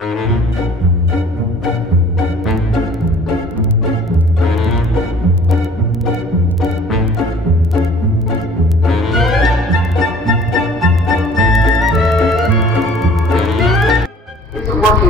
working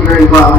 very well.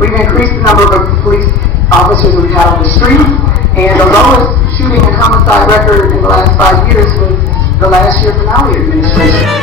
We've increased the number of police officers we've had on the street, and the lowest shooting and homicide record in the last five years was the last year finale administration.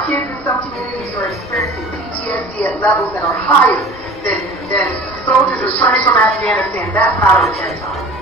Our kids in some communities are experiencing PTSD at levels that are higher than, than soldiers returning from Afghanistan. That's not a return time.